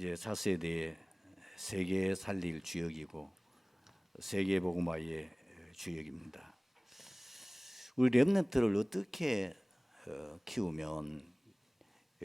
이제 차세대의 세계 살릴 주역이고 세계 복음화의 주역입니다. 우리 렘넌트를 어떻게 어, 키우면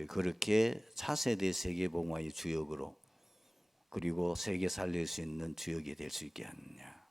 그렇게 차세대 세계 복음화의 주역으로 그리고 세계 살릴 수 있는 주역이 될 수 있게 하느냐.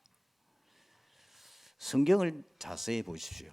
성경을 자세히 보십시오.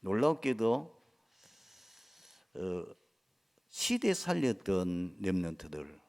놀랍게도 어, 시대 살렸던 렘넌트들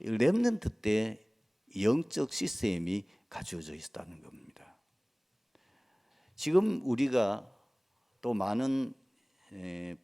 렘넌트 때 영적 시스템이 갖추어져 있다는 겁니다. 지금 우리가 또 많은 에,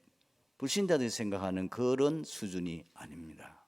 불신자들이 생각하는 그런 수준이 아닙니다.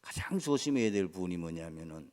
가장 조심해야 될 부분이 뭐냐면은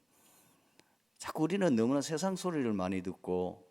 자꾸 우리는 너무나 세상 소리를 많이 듣고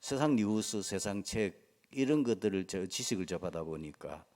세상 뉴스, 세상 책 이런 것들을 저 지식을 접하다 보니까 아,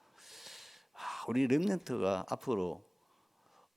우리 렘넌트가 앞으로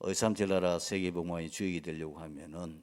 의삼젤라라 세계복음화의 주역이 되려고 하면은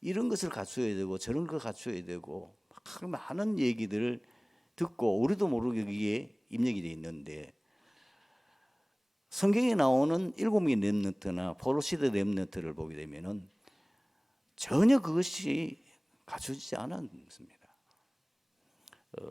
이런 것을 갖춰야 되고 저런 걸 갖춰야 되고 막 많은 얘기들을 듣고 우리도 모르게 여기에 입력이 돼 있는데 성경에 나오는 일곱 명의 렘넌트나 포로 시대 렘넌트를 보게 되면은 전혀 그것이 갖춰지지 않았습니다. 어,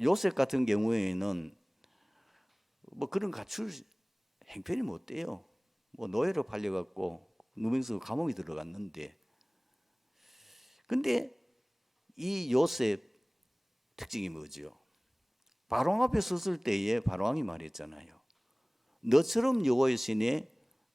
요셉 같은 경우에는 뭐 그런 갖출 행편이 못 돼요. 뭐 노예로 팔려갖고 누명서 감옥에 들어갔는데, 근데 이 요셉 특징이 뭐죠? 바로 앞에 섰을 때에 바로왕이 말했잖아요. 너처럼 여호와의 신에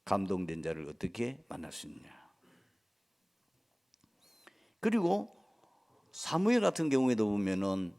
감동된 자를 어떻게 만날 수 있냐? 그리고 사무엘 같은 경우에도 보면은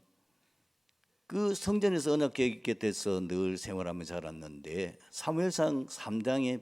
그 성전에서 언약궤 곁에서 늘 생활하며 자랐는데 사무엘상 3장의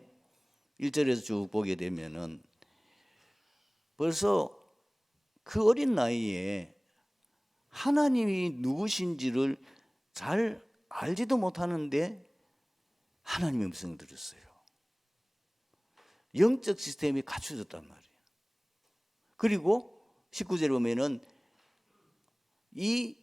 1절에서 쭉 보게 되면은 벌써 그 어린 나이에 하나님이 누구신지를 잘 알지도 못하는데 하나님의 음성을 들었어요. 영적 시스템이 갖춰졌단 말이에요. 그리고 19절에 보면은 이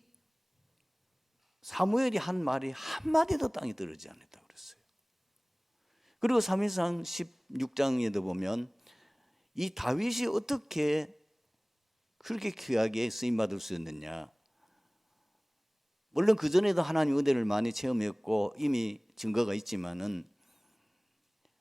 사무엘이 한 말이 한마디도 땅에 떨어지지 않았다고 그랬어요. 그리고 3일상 16장에도 보면 이 다윗이 어떻게 그렇게 귀하게 쓰임 받을 수 있느냐? 물론 그 전에도 하나님 은혜를 많이 체험했고 이미 증거가 있지만은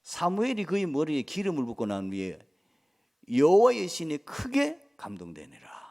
사무엘이 그의 머리에 기름을 붓고 난 후에 여호와의 신에 크게 감동되니라.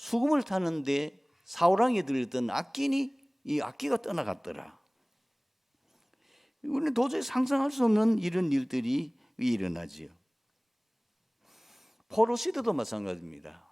수금을 타는데 사오랑에 들렸던 악기니 이 악기가 떠나갔더라. 우리는 도저히 상상할 수 없는 이런 일들이 일어나지요. 포로시드도 마찬가지입니다.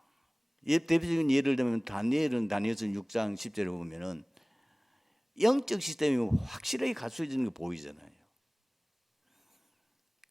예, 대표적인 예를 들면 다니엘은 다니엘서 6장 10절에 보면은 영적 시스템이 확실하게 갖춰지는 게 보이잖아요.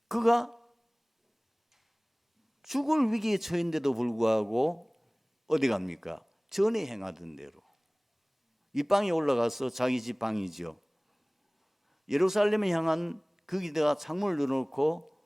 그가 죽을 위기에 처했는데도 불구하고 어디 갑니까? 전에 행하던 대로 이 방에 올라가서 자기 집 방이죠. 예루살렘에 향한 거기다가 창문을 열어놓고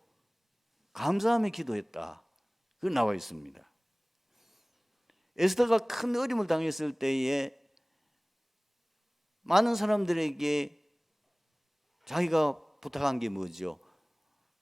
감사하며 기도했다. 그 나와 있습니다. 에스더가 큰 어림을 당했을 때에 많은 사람들에게 자기가 부탁한 게 뭐죠?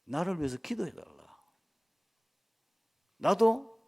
나를 위해서 기도해달라. 나도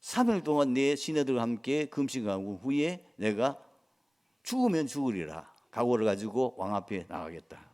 3일 동안 내 시내들과 함께 금식하고 후에 내가 죽으면 죽으리라. 각오를 가지고 왕 앞에 나가겠다.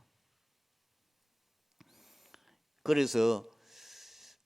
그래서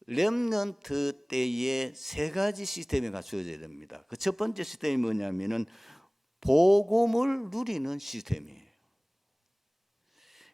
렘넌트 때에 세 가지 시스템이 갖추어져야 됩니다. 그 첫 번째 시스템이 뭐냐면은 복음을 누리는 시스템이에요.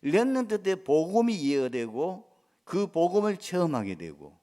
렘넌트 때 복음이 이해되고 그 복음을 체험하게 되고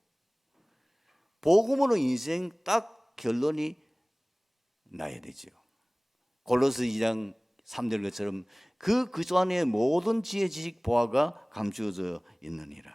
복음으로 인생 딱 결론이 나야 되죠. 골로스 2장 3절 것처럼 그, 그 안에 모든 지혜, 지식, 보화가 감추어져 있느니라.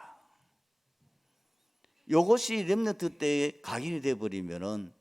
이것이 렘너트 때에 각인이 돼 버리면은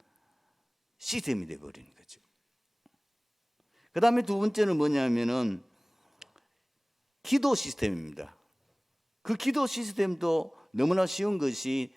시스템이 돼 버리는 거죠. 그 다음에 두 번째는 뭐냐면은 기도 시스템입니다. 그 기도 시스템도 너무나 쉬운 것이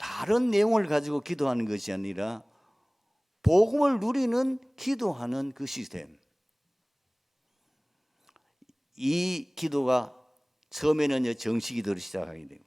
다른 내용을 가지고 기도하는 것이 아니라 복음을 누리는 기도하는 그 시스템. 이 기도가 처음에는 정식이 들어 시작하게 되고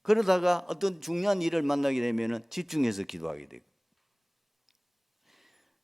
그러다가 어떤 중요한 일을 만나게 되면은 집중해서 기도하게 되고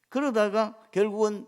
그러다가 결국은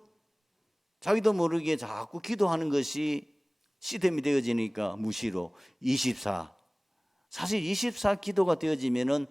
자기도 모르게 자꾸 기도하는 것이 시스템이 되어지니까 무시로 24 사실 24 기도가 되어지면은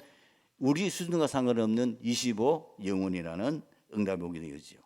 우리 수준과 상관없는 25 영혼이라는 응답이 오게 되어지죠.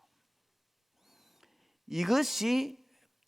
이것이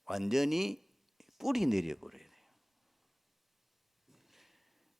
완전히 뿌리 내려버려야 돼요.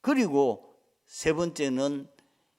그리고 세 번째는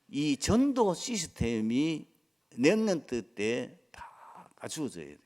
이 전도 시스템이 랩런트 때 다 갖추어져야 돼요.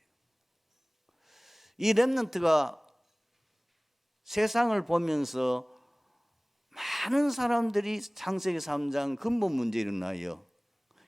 이 랩런트가 세상을 보면서 많은 사람들이 창세기 3장 근본 문제를 나요.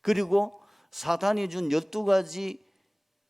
그리고 사탄이 준 12가지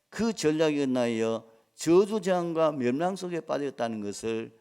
그 전략에 나여 저주장과 멸망 속에 빠졌다는 것을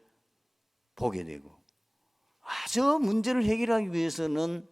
보게 되고 아, 저 문제를 해결하기 위해서는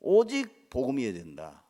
오직 복음이어야 된다.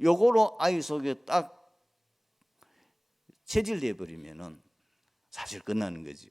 요거로 아이 속에 딱 체질돼 버리면은 사실 끝나는 거지.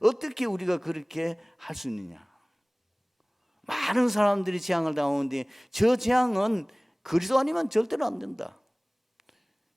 어떻게 우리가 그렇게 할 수 있느냐? 많은 사람들이 재앙을 당하는데 저 재앙은 그리스도 아니면 절대로 안 된다.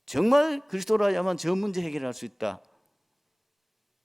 정말 그리스도라야만 저 문제 해결할 수 있다.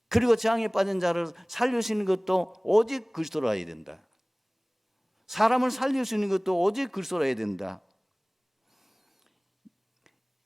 그리고 재앙에 빠진 자를 살릴 수 있는 것도 오직 그리스도라야 된다. 사람을 살릴 수 있는 것도 오직 그리스도라야 된다.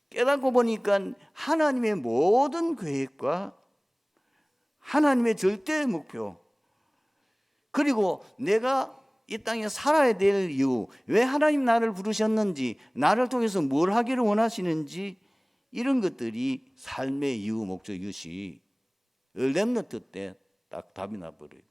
깨닫고 보니까 하나님의 모든 계획과 하나님의 절대 목표 그리고 내가 이 땅에 살아야 될 이유, 왜 하나님 나를 부르셨는지, 나를 통해서 뭘 하기를 원하시는지 이런 것들이 삶의 이유, 목적 이것이 렘너트 때 딱 답이 나버려요.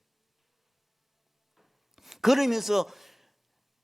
그러면서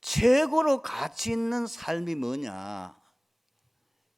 최고로 가치 있는 삶이 뭐냐?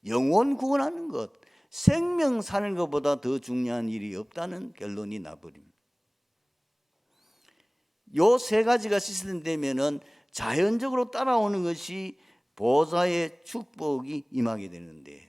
영원 구원하는 것, 생명 사는 것보다 더 중요한 일이 없다는 결론이 나버립니다. 요 세 가지가 시스템되면은 자연적으로 따라오는 것이 보좌의 축복이 임하게 되는데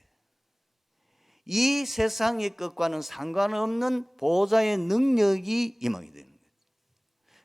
이 세상의 것과는 상관없는 보좌의 능력이 임하게 되는 거예요.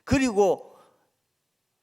그리고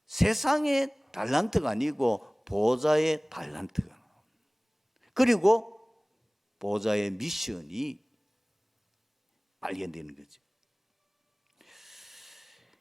세상의 달란트가 아니고 보좌의 달란트가 그리고 보좌의 미션이 발견되는 거죠.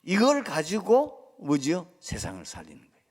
이걸 가지고 뭐죠? 세상을 살리는 거예요.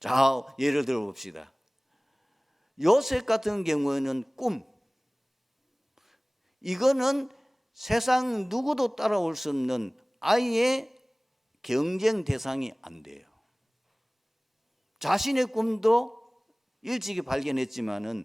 자, 예를 들어 봅시다. 요셉 같은 경우에는 꿈. 이거는 세상 누구도 따라올 수 없는 아예 경쟁 대상이 안 돼요. 자신의 꿈도 일찍이 발견했지만은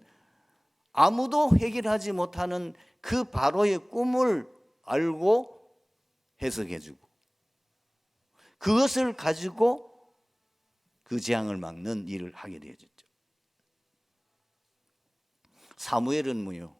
아무도 해결하지 못하는 그 바로의 꿈을 알고 해석해주고 그것을 가지고 그 재앙을 막는 일을 하게 되어졌죠. 사무엘은 뭐요?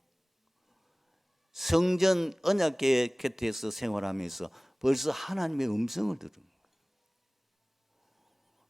성전 언약계 곁에서 생활하면서 벌써 하나님의 음성을 들은.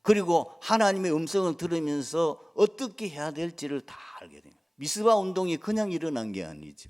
그리고 하나님의 음성을 들으면서 어떻게 해야 될지를 다 알게 됩니다. 미스바 운동이 그냥 일어난 게 아니죠.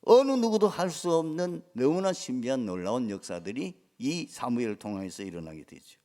어느 누구도 할 수 없는 너무나 신비한 놀라운 역사들이 이 사무엘을 통해서 일어나게 되죠.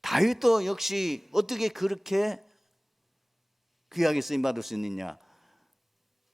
다윗도 역시 어떻게 그렇게 귀하게 쓰임 받을 수 있느냐?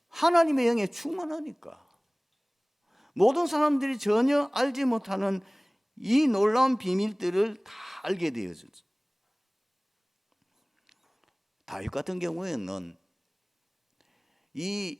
하나님의 영에 충만하니까. 모든 사람들이 전혀 알지 못하는 이 놀라운 비밀들을 다 알게 되어졌죠. 다윗 같은 경우에는 이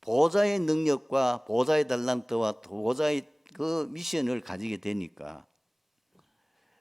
보좌의 능력과 보좌의 달란트와 보좌의 그 미션을 가지게 되니까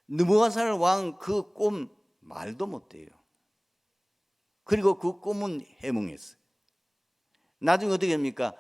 느부갓살 왕 그 꿈 말도 못해요. 그리고 그 꿈은 해몽했어요. 나중에 어떻게 됩니까?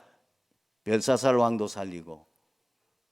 벨사살 왕도 살리고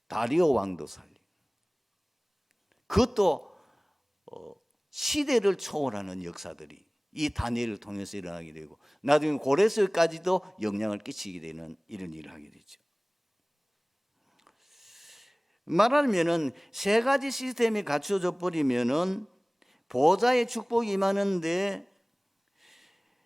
다리오 왕도 살리고 그것도 어, 시대를 초월하는 역사들이 이 다니엘을 통해서 일어나게 되고 나중에 고레스까지도 영향을 끼치게 되는 이런 일을 하게 되죠. 말하면은 세 가지 시스템이 갖춰져 버리면은 보좌의 축복이 임하는데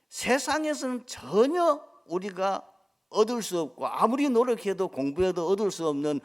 세상에서는 전혀 우리가 얻을 수 없고 아무리 노력해도 공부해도 얻을 수 없는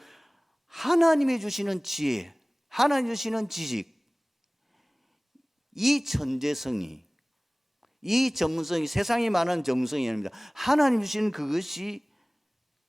하나님이 주시는 지혜, 하나님 주시는 지식, 이 천재성이 이 전문성이 세상에 많은 전문성이 아닙니다. 하나님 주시는 그것이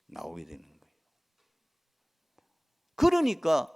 나오게 되는 거예요. 그러니까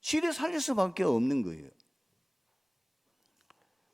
시대 살릴 수밖에 없는 거예요.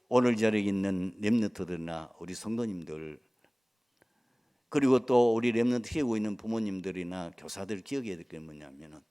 오늘 이 자리에 있는 렘너트들이나 우리 성도님들 그리고 또 우리 렘너트 키우고 있는 부모님들이나 교사들 기억해야 될 게 뭐냐면은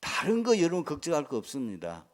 다른 거 여러분 걱정할 거 없습니다.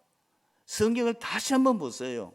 성경을 다시 한번 보세요.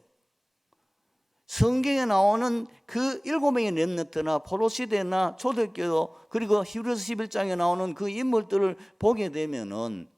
성경에 나오는 그 일곱 명의 렘너트나 포로 시대나 초대교도 그리고 히브리서 11장에 나오는 그 인물들을 보게 되면은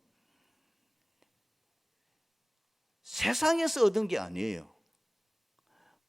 세상에서 얻은 게 아니에요.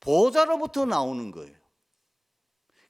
보좌로부터 나오는 거예요.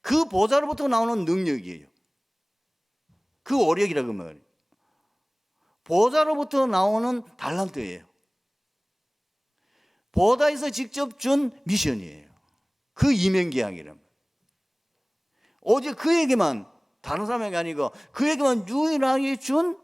그 보좌로부터 나오는 능력이에요. 그 오력이라고 말이에요. 보좌로부터 나오는 달란트예요. 보다에서 직접 준 미션이에요. 그 이명계약이란 오직 그에게만 다른 사람에게 아니고 그에게만 유일하게 준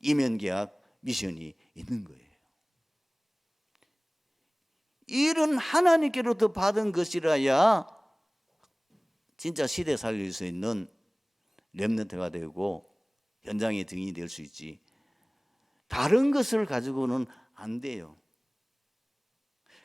이면계약 미션이 있는 거예요. 일은 하나님께로부터 받은 것이라야 진짜 시대 살릴 수 있는 렘넌트가 되고 현장의 등이 될 수 있지. 다른 것을 가지고는 안 돼요.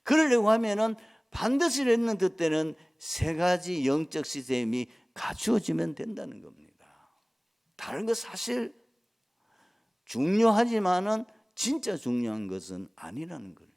그러려고 하면은 반드시 렘넌트 때는 세 가지 영적 시스템이 갖추어지면 된다는 겁니다. 다른 거 사실 중요하지만은 진짜 중요한 것은 아니라는 거예요.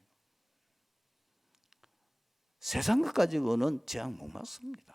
세상 것 가지고는 제약 못 맞습니다.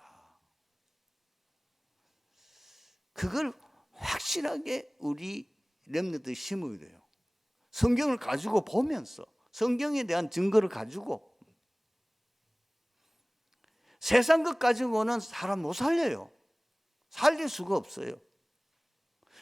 그걸 확실하게 우리 렘너들 심어야 돼요. 성경을 가지고 보면서 성경에 대한 증거를 가지고 세상 것 가지고는 사람 못 살려요. 살릴 수가 없어요.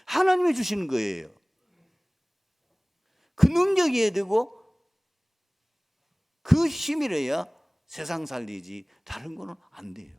하나님이 주시는 거예요. 그 능력이어야 되고 그 힘이래야 세상 살리지 다른 거는 안 돼요.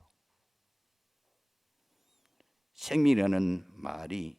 생명이라는 말이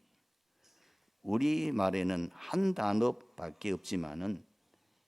우리 말에는 한 단어밖에 없지만은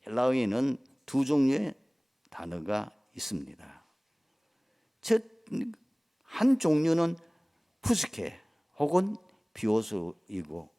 헬라어에는 두 종류의 단어가 있습니다. 첫한 종류는 푸스케 혹은 비오스이고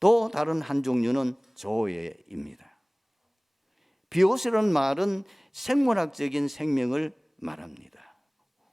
또 다른 한 종류는 조예입니다. 비오스라는 말은 생물학적인 생명을 말합니다.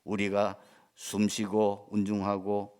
우리가 숨쉬고 운중하고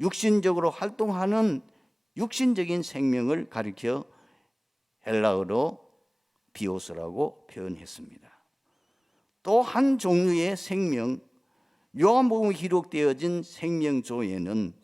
육신적으로 활동하는 육신적인 생명을 가리켜 헬라어로 비오스라고 표현했습니다. 또 한 종류의 생명, 요한복음에 기록되어진 생명조에는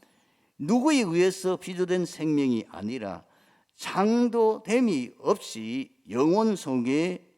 누구에 의해서 비조된 생명이 아니라 창조됨이 없이 영혼 속에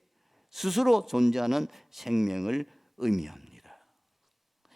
스스로 존재하는 생명을 의미합니다.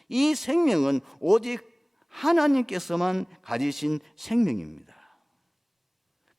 이 생명은 오직 하나님께서만 가지신 생명입니다.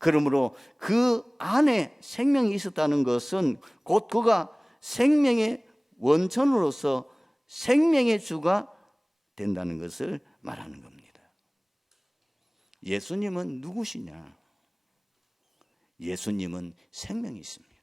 그러므로 그 안에 생명이 있었다는 것은 곧 그가 생명의 원천으로서 생명의 주가 된다는 것을 말하는 겁니다. 예수님은 누구시냐? 예수님은 생명이 있습니다.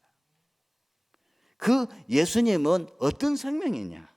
그 예수님은 어떤 생명이냐?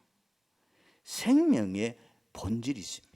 생명의 본질이십니다.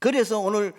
그래서 오늘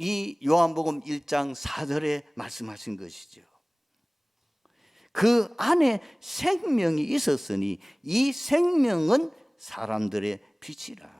이 요한복음 1장 4절에 말씀하신 것이죠. 그 안에 생명이 있었으니 이 생명은 사람들의 빛이라.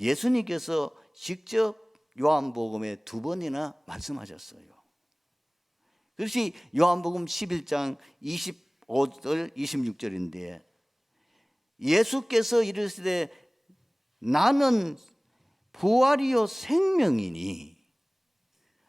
예수님께서 직접 요한복음에 두 번이나 말씀하셨어요. 그것이 요한복음 11장 25절 26절인데 예수께서 이르시되 나는 부활이요 생명이니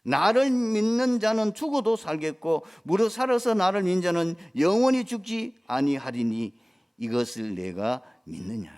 나를 믿는 자는 죽어도 살겠고 무릇 살아서 나를 믿는 자는 영원히 죽지 아니하리니 이것을 내가 믿느냐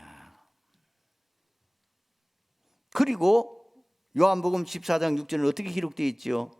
그리고 요한복음 14장 6절은 어떻게 기록되어 있지요?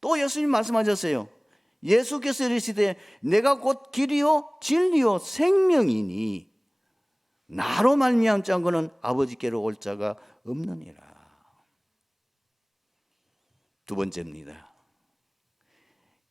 또 예수님 말씀하셨어요. 예수께서 이르시되 내가 곧 길이요 진리요 생명이니 나로 말미암 자고는 아버지께로 올 자가 없느니라. 두 번째입니다.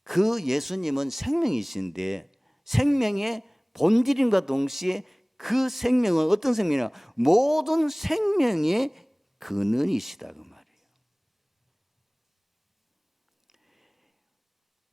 그 예수님은 생명이신데 생명의 본질임과 동시에 그 생명은 어떤 생명이냐? 모든 생명의 근원이시다 그 말이에요.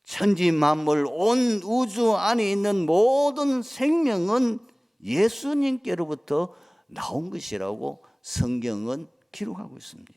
천지 만물 온 우주 안에 있는 모든 생명은 예수님께로부터 나온 것이라고 성경은 기록하고 있습니다.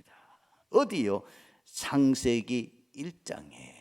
어디요? 창세기 1장에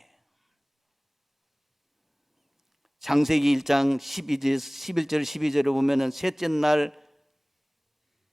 창세기 1장 12절 11절 12절에 보면은 셋째 날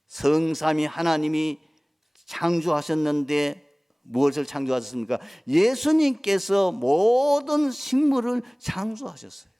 성삼이 하나님이 창조하셨는데 무엇을 창조하셨습니까? 예수님께서 모든 식물을 창조하셨어요.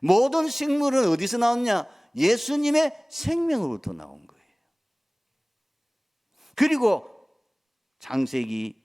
모든 식물은 어디서 나왔냐? 예수님의 생명으로부터 나온. 그리고 창세기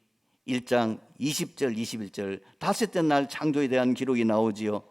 1장 20절 21절 다섯째 날 창조에 대한 기록이 나오지요.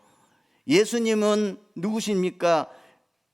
예수님은 누구십니까?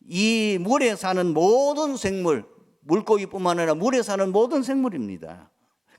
이 물에 사는 모든 생물 물고기뿐만 아니라 물에 사는 모든 생물입니다.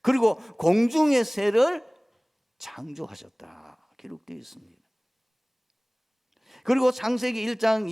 그리고 공중의 새를 창조하셨다. 기록되어 있습니다. 그리고 창세기 1장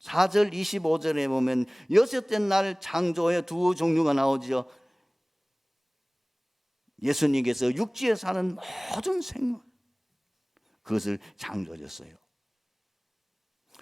24절 25절에 보면 여섯째 날 창조의 두 종류가 나오죠. 예수님께서 육지에 사는 모든 생물 그것을 창조하셨어요.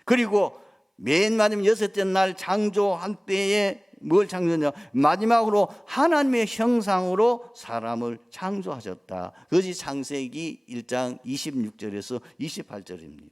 그리고 맨 마지막 여섯째 날 창조한 때에 뭘 창조했냐? 마지막으로 하나님의 형상으로 사람을 창조하셨다. 그것이 창세기 1장 26절에서 28절입니다.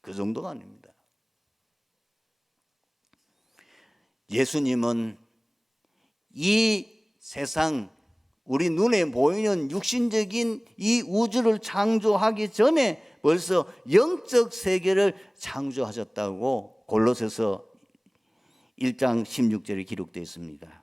그 정도가 아닙니다. 예수님은 이 세상 우리 눈에 보이는 육신적인 이 우주를 창조하기 전에 벌써 영적 세계를 창조하셨다고 골로새서 1장 16절에 기록되어 있습니다.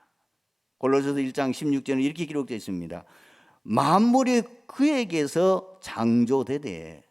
골로새서 1장 16절에 이렇게 기록되어 있습니다. 만물이 그에게서 창조되되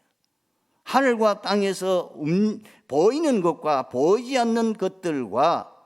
하늘과 땅에서 음, 보이는 것과 보이지 않는 것들과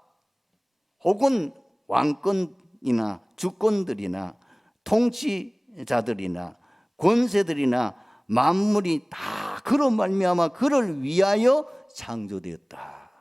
혹은 왕권이나 주권들이나 통치자들이나 권세들이나 만물이 다 그런 말미암아 그를 위하여 창조되었다.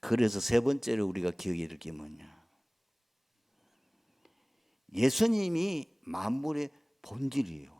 그래서 세 번째로 우리가 기억해야 될 게 뭐냐? 예수님이 만물의 본질이에요.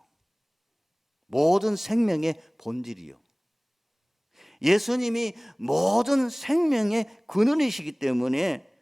모든 생명의 본질이요. 예수님이 모든 생명의 근원이시기 때문에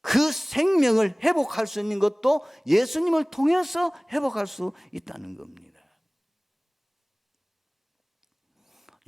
그 생명을 회복할 수 있는 것도 예수님을 통해서 회복할 수 있다는 겁니다.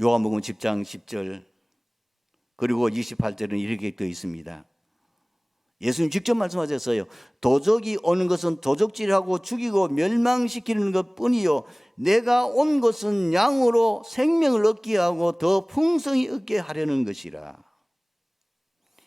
요한복음 10장 10절 그리고 28절은 이렇게 되어 있습니다. 예수님 직접 말씀하셨어요. 도적이 오는 것은 도적질하고 죽이고 멸망시키는 것 뿐이요. 내가 온 것은 양으로 생명을 얻게 하고 더 풍성히 얻게 하려는 것이라.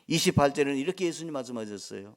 28절에는 이렇게 예수님 말씀하셨어요.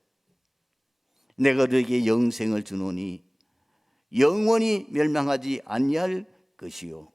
내가 너에게 영생을 주노니 영원히 멸망하지 아니할 것이요.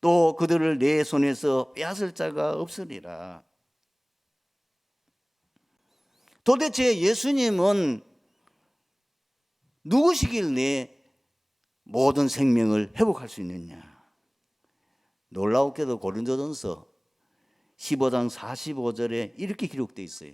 또 그들을 내 손에서 빼앗을 자가 없으리라. 도대체 예수님은 누구시길래 모든 생명을 회복할 수 있느냐? 놀라웠게도 고린도전서 15장 45절에 이렇게 기록되어 있어요.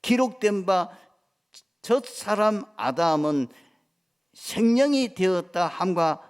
기록된 바 첫 사람 아담은 생명이 되었다 함과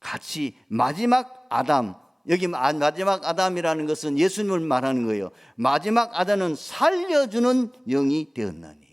같이 마지막 아담 여기 마지막 아담이라는 것은 예수님을 말하는 거예요. 마지막 아담은 살려주는 영이 되었나니.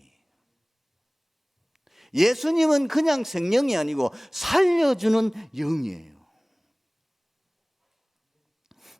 예수님은 그냥 생명이 아니고 살려주는 영이에요.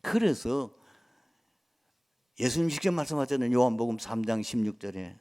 그래서 예수님 직접 말씀하셨는 요한복음 3장 16절에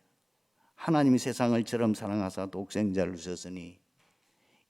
하나님이 세상을 처럼 사랑하사 독생자를 주셨으니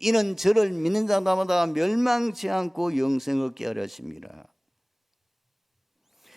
이는 저를 믿는 자마다 멸망치 않고 영생을 얻게 하려 하십니다.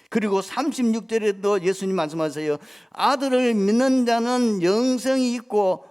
그리고 36절에도 예수님 말씀하세요. 아들을 믿는 자는 영생이 있고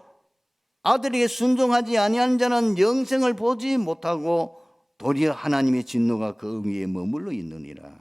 아들에게 순종하지 아니한 자는 영생을 보지 못하고 도리어 하나님의 진노가 그 위에 머물러 있느니라.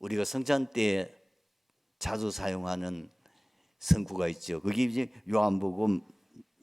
우리가 성찬 때 자주 사용하는 성구가 있죠. 그게 이제 요한복음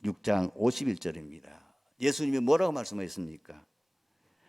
6장 51절입니다. 예수님이 뭐라고 말씀하셨습니까?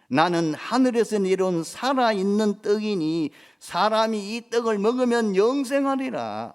나는 하늘에서 내려온 살아있는 떡이니 사람이 이 떡을 먹으면 영생하리라.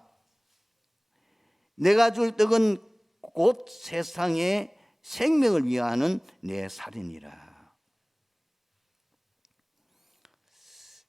내가 줄 떡은 곧 세상의 생명을 위하는 내 살이니라.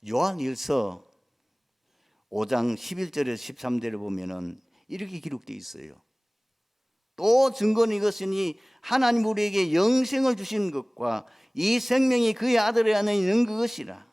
요한일서 5장 11절에서 13절을 보면은 이렇게 기록되어 있어요. 또 증거는 이것이니 하나님 우리에게 영생을 주신 것과 이 생명이 그의 아들 안에 있는 그것이라.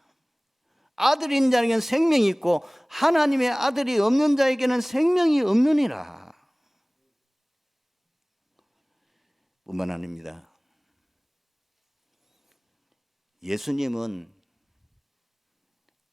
아들인 자에게는 생명이 있고 하나님의 아들이 없는 자에게는 생명이 없느니라. 뿐만 아닙니다. 예수님은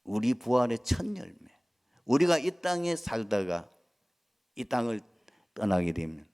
우리 부활의 첫 열매. 우리가 이 땅에 살다가 이 땅을 떠나게 되면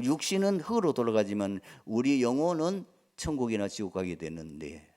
육신은 흙으로 돌아가지만 우리 영혼은 천국이나 지옥 가게 되는데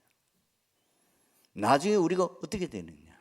나중에 우리가 어떻게 되느냐?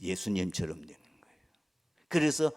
예수님처럼 되는 거예요. 그래서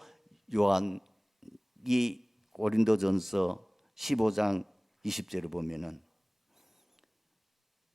요한이 고린도전서 15장 20절을 보면은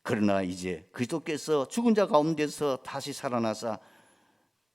그러나 이제 그리스도께서 죽은 자 가운데서 다시 살아나사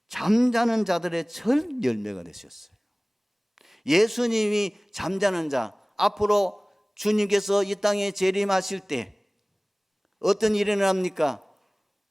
잠자는 자들의 첫 열매가 되셨어요. 예수님이 잠자는 자 앞으로 주님께서 이 땅에 재림하실 때 어떤 일이 일어납니까?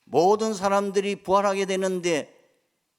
모든 사람들이 부활하게 되는데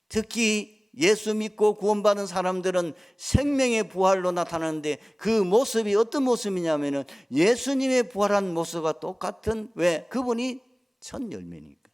특히 예수 믿고 구원받은 사람들은 생명의 부활로 나타나는데 그 모습이 어떤 모습이냐면은 예수님의 부활한 모습과 똑같은 왜 그분이 첫 열매니까.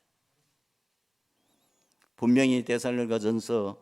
분명히 데살로가 전서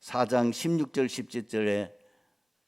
4장 16절 17절에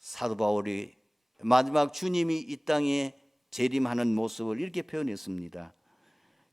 사도 바울이 마지막 주님이 이 땅에 재림하는 모습을 이렇게 표현했습니다.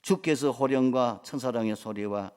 주께서 호령과 천사랑의 소리와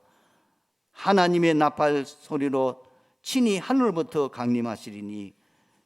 하나님의 나팔 소리로 친히 하늘부터 강림하시리니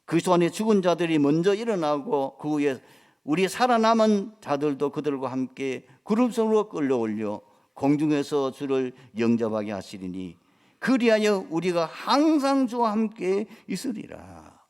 그 손에 죽은 자들이 먼저 일어나고 그 후에 우리 살아남은 자들도 그들과 함께 구름성으로 끌려올려 공중에서 주를 영접하게 하시리니 그리하여 우리가 항상 주와 함께 있으리라.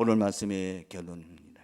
오늘 말씀의 결론입니다.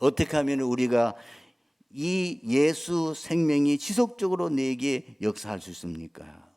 어떻게 하면 우리가 이 예수 생명이 지속적으로 내게 역사할 수 있습니까?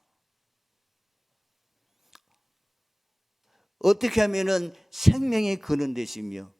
어떻게 하면은 생명의 근원 되시며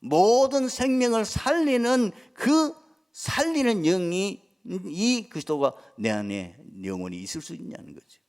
모든 생명을 살리는 그 살리는 영이 이 그리스도가 내 안에 영혼이 있을 수 있냐는 거죠.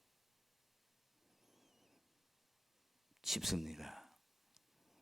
쉽습니다.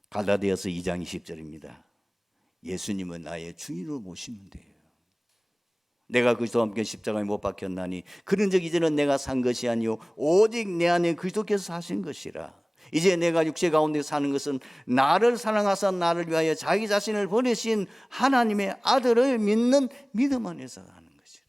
갈라디아서 2장 20절입니다. 예수님은 나의 주인으로 모시면 돼요. 내가 그리스도와 함께 십자가에 못 박혔나니 그런 적 이제는 내가 산 것이 아니요 오직 내 안에 그리스도께서 사신 것이라. 이제 내가 육체 가운데 사는 것은 나를 사랑하사 나를 위하여 자기 자신을 보내신 하나님의 아들을 믿는 믿음 안에서 하는 것이라.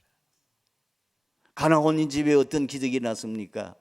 가나온 집에 어떤 기적이 났습니까?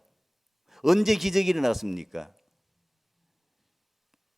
언제 기적이 일어났습니까?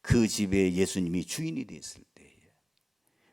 그 집에 예수님이 주인이 됐을 때에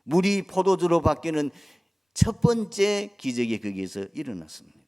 물이 포도주로 바뀌는 첫 번째 기적이 거기에서 일어났습니다.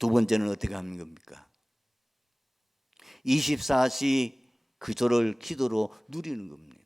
두 번째는 어떻게 하는 겁니까? 24시 그조를 기도로 누리는 겁니다.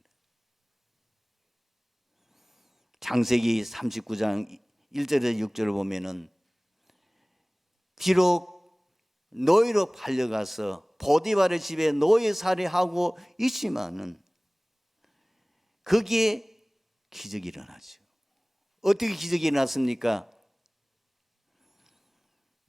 창세기 39장 1절에서 6절을 보면은 비록 노예로 팔려가서 보디발의 집에 노예 살해하고 있지만은 거기에 기적이 일어나죠. 어떻게 기적이 일어났습니까?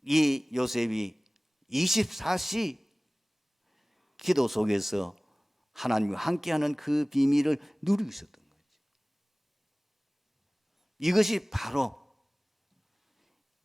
이 요셉이 24시 기도 속에서 하나님과 함께하는 그 비밀을 누리고 있었던 거죠. 이것이 바로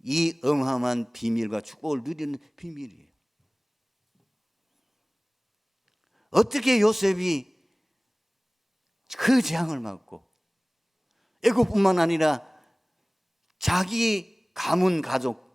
이 엄함한 비밀과 축복을 누리는 비밀이에요. 어떻게 요셉이 그 재앙을 맞고 애굽뿐만 아니라 자기 가문 가족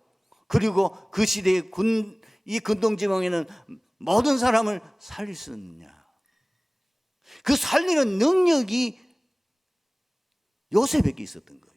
그리고 그 시대의 군, 이 근동지방에는 모든 사람을 살릴 수 있느냐? 그 살리는 능력이 요셉에게 있었던 거예요.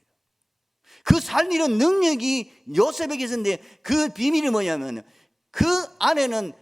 그 살리는 능력이 요셉에게 있었는데 그 비밀이 뭐냐면 그 안에는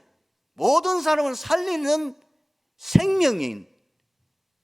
모든 사람을 살리는 생명인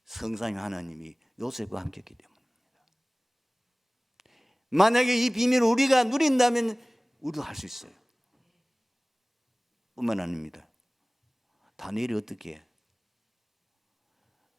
성삼위 하나님이 요셉과 함께했기 때문입니다. 만약에 이 비밀을 우리가 누린다면 우리도 할 수 있어요. 뿐만 아닙니다. 다니엘이 어떻게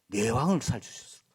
내왕을 살주셨을 거예요.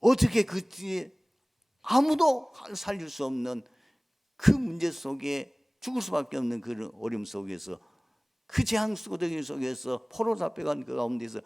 어떻게 그 뒤에 아무도 살릴 수 없는 그 문제 속에 죽을 수밖에 없는 그런 어려움 속에서 그 재앙 속에서 포로 잡혀간 그 가운데서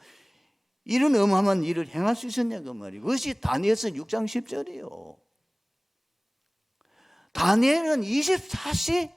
이런 어마어마한 일을 행할 수 있었냐 그 말이에요. 그것이 다니엘서 6장 10절이에요. 다니엘은 24시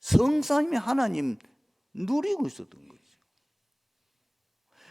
성삼위 하나님 누리고 있었던 거죠.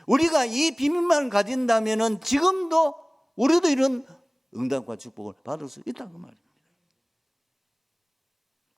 우리가 이 비밀만 가진다면은 지금도 우리도 이런 응답과 축복을 받을 수 있다고 말입니다.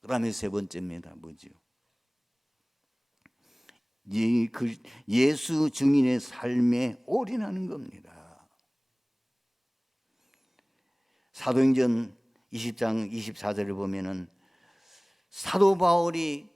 그다음에 세 번째입니다. 뭐지요? 이, 그 예수 증인의 삶에 올인하는 겁니다. 사도행전 20장 24절을 보면은 사도 바울이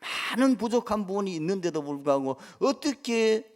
많은 부족한 부분이 있는데도 불구하고 어떻게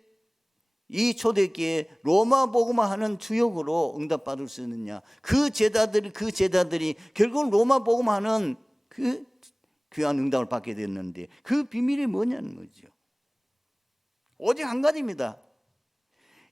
이 초대기에 로마 복음화 하는 주역으로 응답받을 수 있느냐? 그 제자들이 그 제자들이 결국 로마 복음화는 그 귀한 응답을 받게 됐는데 그 비밀이 뭐냐는 거죠. 오직 한 가지입니다.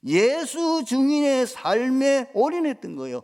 예수 증인의 삶에 올인했던 거예요.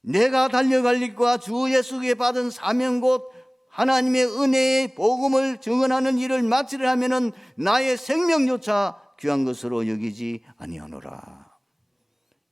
내가 달려갈 일과 주 예수께 받은 사명 곧 하나님의 은혜의 복음을 증언하는 일을 마치려 하면은 나의 생명조차 귀한 것으로 여기지 아니하노라.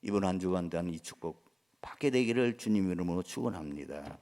이번 한 주간 대한 이 축복 받게 되기를 주님 이름으로 축원합니다.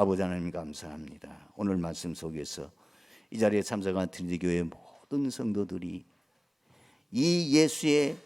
아버지 하나님 감사합니다. 오늘 말씀 속에서 이 자리에 참석한 트리교회 모든 성도들이 이 예수의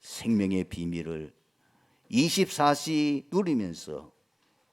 생명의 비밀을 24시 누리면서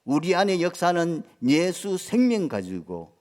우리 안에 역사는 예수 생명 가지고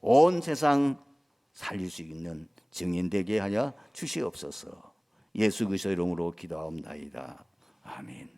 온 세상 살릴 수 있는 증인되게 하여 주시옵소서. 예수 그리스도 이름으로 기도하옵나이다. 아멘.